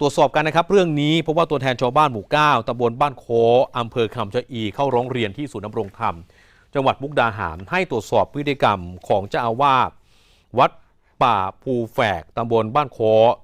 ตรวจสอบกันนะครับ เรื่องนี้เพราะว่าตัวแทนชาวบ้านหมู่ 9ตำบลบ้านโคอำเภอคำชะอีเข้าร้องเรียนที่ศูนย์ดำรงธรรม จังหวัดมุกดาหารให้ตรวจสอบพฤติกรรมของเจ้าอาวาสวัดป่าภูแฝกตำบลบ้านโค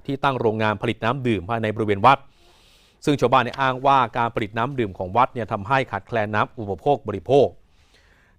ที่ตั้งโรงงานผลิตน้ำดื่มภายในบริเวณวัด ซึ่งชาวบ้านเนี่ยอ้างว่าการผลิตน้ำดื่มของวัดเนี่ยทำให้ขาดแคลนน้ำอุปโภคบริโภค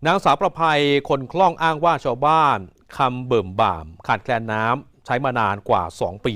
นางสาวประภัยคนคล่องอ้างว่าชาวบ้านคำเบิ่มบ่าม ขาดแคลนน้ำใช้มานานกว่า 2 ปี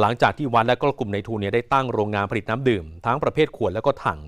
หลังจากที่วัดและก็กลุ่มในทุนเนี่ยได้ตั้งโรงงานผลิตน้ำดื่ม ทั้งประเภทขวดแล้วก็ถัง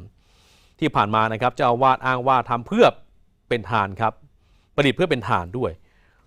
ที่ผ่านมานะครับเจ้าอาวาสอ้างว่าทำเพื่อเป็นทานครับผลิตเพื่อเป็นทานด้วย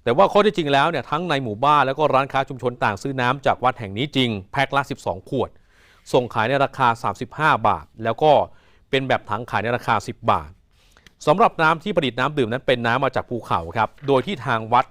แต่ว่าข้อที่จริงแล้วเนี่ยทั้งในหมู่บ้านแล้วก็ร้านค้าชุมชนต่างซื้อน้ำจากวัดแห่งนี้จริงแพ็คละ 12 ขวด ส่งขายในราคา 35 บาท แล้วก็เป็นแบบถังขายในราคา 10 บาทสำหรับน้ำที่ผลิตน้ำดื่มนั้นเป็นน้ำมาจากภูเขาครับ โดยที่ทางวัด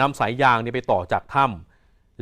นำสายยางเนี่ยไปต่อจากถ้ำ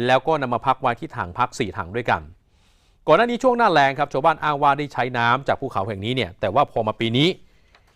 แล้วก็นำมาพักไว้ที่ถังพัก 4 ถังด้วยกัน ก่อนหน้านี้ช่วงหน้าแรงครับชาวบ้านอ้างว่าได้ใช้น้ำจากภูเขาแห่งนี้เนี่ยแต่ว่าพอมาปีนี้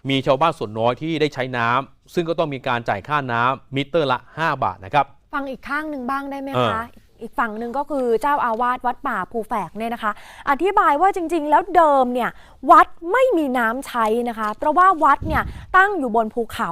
มีชาวบ้านส่วนน้อยที่ได้ใช้น้ำซึ่งก็ต้องมีการจ่ายค่าน้ำมิเตอร์ละ 5 บาทนะครับ ฟังอีกข้างหนึ่งบ้างได้ไหมเออคะ อีกฝั่งหนึ่งก็คือเจ้าอาวาสวัดป่าภูแฝกเนี่ยนะคะ อธิบายว่าจริง ๆ แล้วเดิมเนี่ยวัดไม่มีน้ำใช้นะคะ เพราะว่าวัดเนี่ยตั้งอยู่บนภูเขา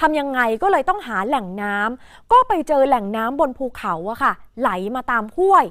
ทำยังไงก็เลยต้องหาแหล่งน้ำก็ไปเจอแหล่งน้ำบนภูเขาอะค่ะ ไหลมาตามห้วย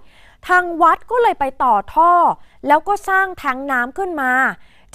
ทางวัดก็เลยไปต่อท่อ แล้วก็สร้างแทงน้ำขึ้นมา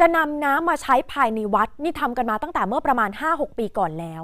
จะนำน้ำมาใช้ภายในวัดนี่ทำกันมาตั้งแต่เมื่อประมาณ 5-6 ปีก่อนแล้ว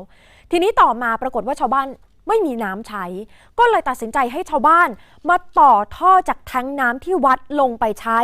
ทีนี้ต่อมาปรากฏว่าชาวบ้าน ไม่มีน้ำใช้ ก็เลยตัดสินใจให้ชาวบ้าน มาต่อท่อจากแทงน้ำที่วัดลงไปใช้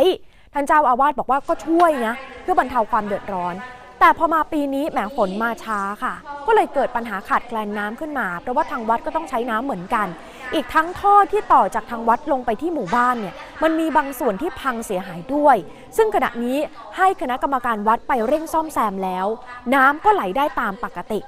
ท่านเจ้าอาวาสบอกว่าก็ช่วยนะ เพื่อบรรเทาความเดือดร้อน แต่พอมาปีนี้แหมฝนมาช้าค่ะ ก็เลยเกิดปัญหาขาดแคลนน้ำขึ้นมา เพราะว่าทางวัดก็ต้องใช้น้ำเหมือนกัน อีกทั้งท่อที่ต่อจากทางวัดลงไปที่หมู่บ้านเนี่ย มันมีบางส่วนที่พังเสียหายด้วย ซึ่งขณะนี้ให้คณะกรรมการวัดไปเร่งซ่อมแซมแล้ว น้ำก็ไหลได้ตามปกติ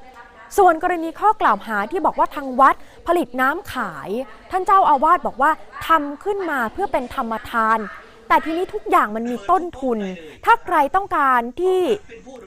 ส่วนกรณีข้อกล่าวหาที่บอกว่าทางวัดผลิตน้ำขาย ท่านเจ้าอาวาสบอกว่าทำขึ้นมาเพื่อเป็นธรรมทาน แต่ทีนี้ทุกอย่างมันมีต้นทุน ถ้าใครต้องการที่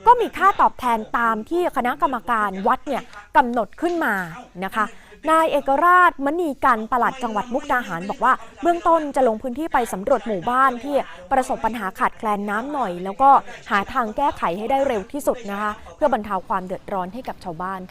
ก็มีค่าตอบแทนตามที่คณะกรรมการวัดเนี่ยกำหนดขึ้นมานะคะนายเอกราชมณีกันปลัดจังหวัดมุกดาหารบอกว่า เบื้องต้นจะลงพื้นที่ไปสำรวจหมู่บ้านที่ประสบปัญหาขาดแคลนน้ำหน่อย แล้วก็หาทางแก้ไขให้ได้เร็วที่สุดนะคะ เพื่อบรรเทาความเดือดร้อนให้กับชาวบ้าน